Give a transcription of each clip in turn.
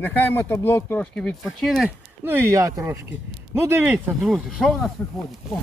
Нехай мотоблок трошки відпочине, ну і я трошки. Ну дивіться, друзі, що у нас виходить? О,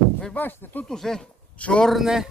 ви бачите, тут уже чорне,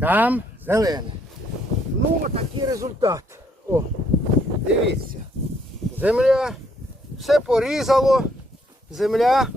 там зелене. Ну, отакий результат. О, дивіться. Земля все порізало. Земля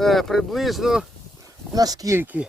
е, приблизно наскільки?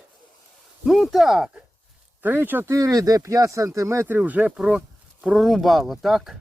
Ну так. 3-4, де 5 сантиметрів вже прорубало, так?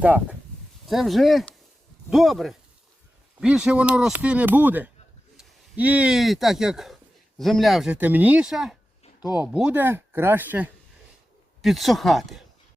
Так. Це вже добре. Більше воно рости не буде. І так як земля вже темніша, то буде краще підсохати.